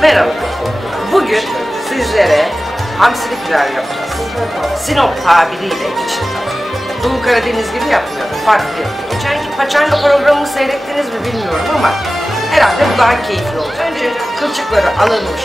Merhaba. Bugün sizlere hamsili pilav yapacağız. Sinop tabiriyle için Doğu Karadeniz gibi yapmıyorum. Farklı yapıyorum. Geçenki paçanga programını seyrettiniz mi bilmiyorum ama herhalde bu daha keyifli olacak. Önce kılçıkları alınmış,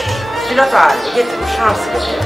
pilot haline getirmiş hamsileri.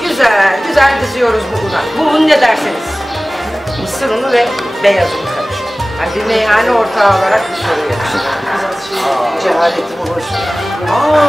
Güzel, güzel diziyoruz bu una. Bu un ne derseniz. Mısır unu ve beyaz un. Yani bir meyhane ortağı olarak bir soru yakışır. Cehaletimi hoş. Aa,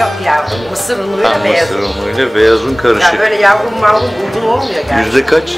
yok ya mısır unuyla Tam beyaz mısır un. unuyla beyaz un Ya karışık. böyle yavrum mavrum buldum olmuyor gerçekten. Yüzde kaç?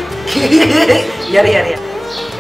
yarı yarıya.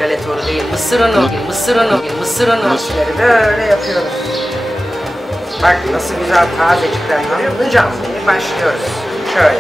Öyle doğru değil. Mısır unu, mısır unu, mısır unu. Böyle yapıyoruz. Bak nasıl güzel tazecikler görüyor musun? Canlı başlıyoruz. Şöyle.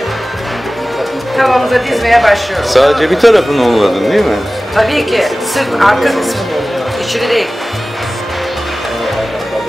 Tavamıza dizmeye başlıyoruz. Sadece bir tarafını unladın değil mi? Tabii ki sırf arka kısmını. İçini değil.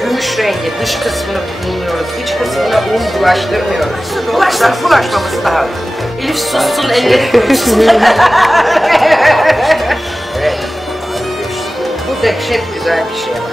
Gümüş rengi dış kısmını bulunuyoruz. İç kısmına un bulaştırmıyoruz. Bulaşsa bulaşmaması daha. Elif sussun elleri evet. Bu dehşet güzel bir şey var.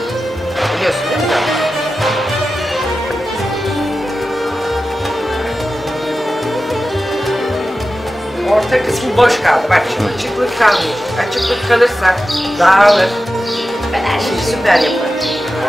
Biliyorsun değil mi? Orta kısmı boş kaldı. Bak şimdi açıklık kalmayacak. Açıklık kalırsa dağılır. Ben her şeyi süper yaparım.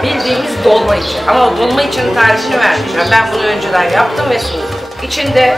Bildiğimiz dolma için. Ama o dolma için tarifini vermeyeceğim. Ben bunu önceden yaptım ve sundum. İçinde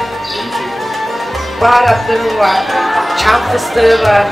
baharatları var, çam fıstığı var,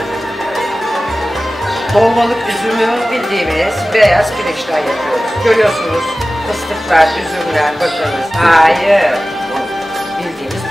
dolmalık üzümü bildiğimiz beyaz pirinçten yapıyoruz. Görüyorsunuz fıstıklar, üzümler, bakınız. Hayır.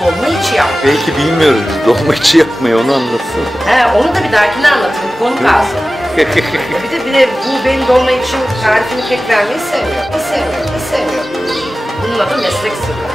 Dolma içi yaptık. Belki bilmiyoruz biz dolma içi yapmayı onu anlatsın. He, onu da bir dahakine anlatırım. Konu kalsın. bir de bir de bu benim dolma için tarifini pek vermeyi sevmiyor. Hiç sevmiyor, hiç sevmiyor. Bunun adı meslek sırrı.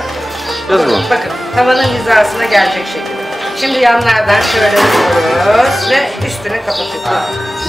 Yaz mı? Bakın tavanın hizasına gelecek şekilde. Şimdi yanlardan şöyle vuruyoruz ve üstüne kapatıyoruz.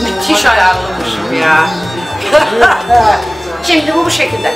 Müthiş ayarlamışım ya. Şimdi bu bu şekilde.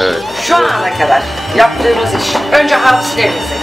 Evet. Şu ana kadar yaptığımız iş, önce hamsilerimizi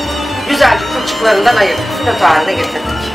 güzelce kılçıklarından ayırdık, filot haline getirdik.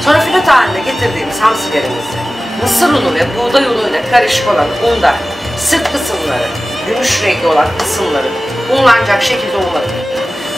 Sonra filot haline getirdiğimiz hamsilerimizi mısır unu ve buğday unuyla karışık olan unda sırt kısımları, gümüş renkli olan kısımları unlanacak şekilde unladık.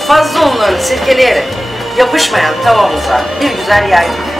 Fazla unlarını sirkeleyerek yapışmayan tavamıza bir güzel yaydık.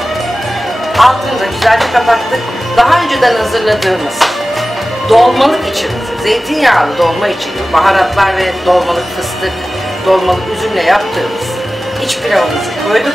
Altını da güzelce kapattık. Daha önceden hazırladığımız dolmalık içimizi, zeytinyağlı dolma için baharatlar ve dolmalık fıstık, dolmalık üzümle yaptığımız iç pilavımızı koyduk.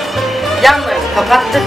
Yanlarını kapattık,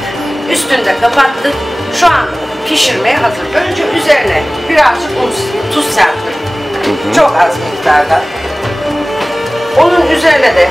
üstünde kapattık. Şu an pişirmeye hazır. Önce üzerine birazcık un, tuz serptim. Çok az miktarda. Onun üzerine de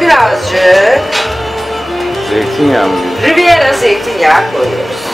birazcık Zeytinyağı mı? Riviera zeytinyağı koyuyoruz.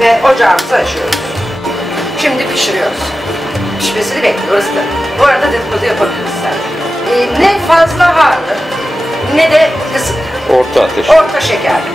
Ve ocağımızı açıyoruz. Şimdi pişiriyoruz. Pişmesini bekliyoruz da. Bu arada dedikodu yapabiliriz sen. Ee, ne fazla harlı ne de kısık. Orta ateş. Orta şekerli.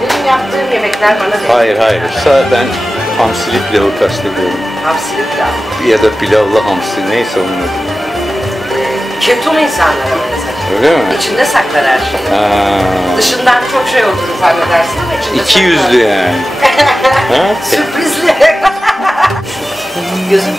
Benim yaptığım yemekler bana değil. Hayır hayır. Sa ben hamsili pilavı kastediyorum. Hamsili pilav. Ya da pilavlı hamsi neyse onun adı. Ketum insanlara benzer. Öyle mi? İçinde saklar her şeyi. Ha, Dışından çok şey olduğunu zannedersin ama içinde iki saklar. yüzlü yani. ha? Sürprizli. Gözüm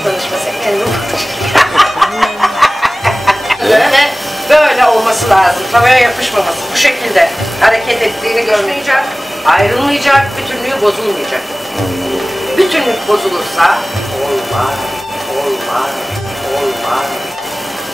Tavaya yapışmaması. Bu şekilde hareket ettiğini görmeyecek. Ayrılmayacak. Bütünlüğü bozulmayacak. Bütünlük bozulursa olmaz, olmaz, olmaz.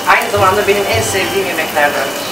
Aynı zamanda benim en sevdiğim yemeklerdendir.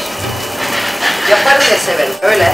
Yaparım ve severim. Öyle.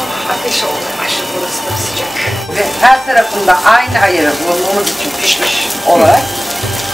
Oh, ateş olmaya başladı. Burası da sıcak. Ve her tarafında aynı ayarı bulmamız için pişmiş olarak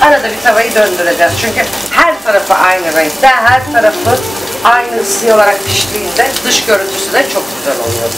arada bir tavayı döndüreceğiz. Çünkü her tarafı aynı renkte, her tarafı aynı ısı olarak piştiğinde dış görüntüsü de çok güzel oluyor.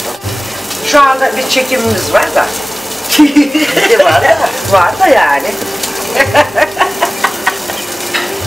Şu anda bir çekimimiz var da. var da, var da yani.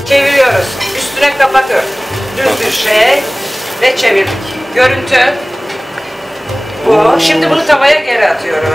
Çeviriyoruz. Üstüne kapatıyoruz. Düz bir şey ve çevirdik. Görüntü bu. Şimdi bunu tavaya geri atıyoruz.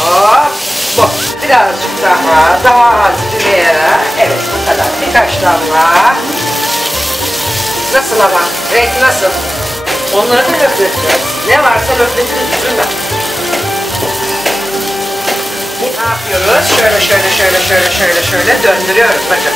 Hop. Bu. Birazcık daha. Daha az yere. Evet bu kadar. Birkaç damla. Nasıl ama? Renk nasıl? Onları da löfleteceğiz. Ne varsa löfletiriz üzülme. Afiyet yapıyoruz? Şöyle şöyle şöyle şöyle şöyle şöyle döndürüyoruz bakın.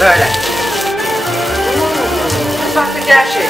Böyle. Mutfaktaki her şey.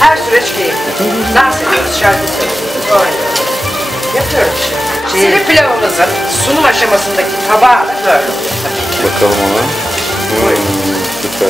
Her süreç keyifli. Dans ediyoruz, şarkı söylüyoruz, oynuyoruz. Yapıyoruz işte. Sili pilavımızın sunum aşamasındaki tabağı da böyle oluyor tabii ki. Bakalım ona. Hmm, süper.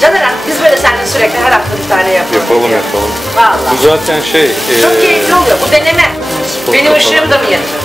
Caner biz böyle seninle sürekli her hafta bir tane yapalım. Yapalım diye. yapalım. Vallahi. Bu zaten şey... Çok eee, keyifli oluyor. Bu deneme. Spor Benim kapalı. ışığım da mı yetiyor?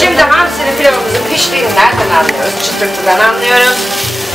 Şimdi hamsili pilavımızın piştiğini nereden anlıyoruz? Çıtırtıdan anlıyoruz.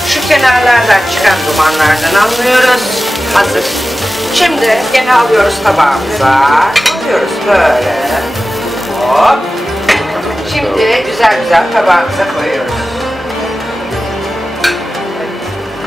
Şu kenarlardan çıkan dumanlardan anlıyoruz. Hazır. Şimdi gene alıyoruz tabağımıza. Alıyoruz böyle. Hop. Şimdi güzel güzel tabağımıza koyuyoruz.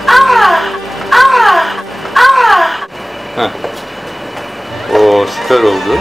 Ah! Ah! Ah! Heh. Oo süper oldu.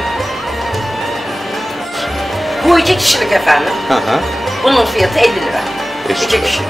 Bu iki kişilik efendim. Hı hı. Bunun fiyatı 50 lira. Eşit. İki kişilik.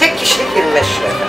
Tek kişilik 25 lira efendim.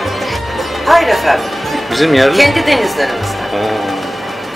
Hayır efendim. Bizim yerli... Kendi denizlerimizden. Ha.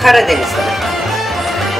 Karadeniz'den efendim.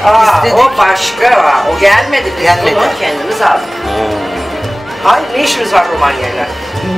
Aa, İstedik. o başka. O gelmedi. Biz Gelmedi. bunu kendimiz aldık. Ha. Hayır ne işimiz var Romanya'yla?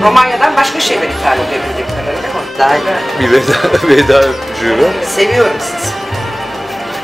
Romanya'dan başka şeyler ithal bildiğim kadarıyla. Daha iyi. Bir veda, veda öpücüğü var. Seviyorum sizi.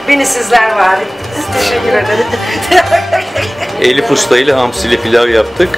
Beni sizler var ettiniz. Teşekkür ederim. Elif Usta ile hamsili pilav yaptık.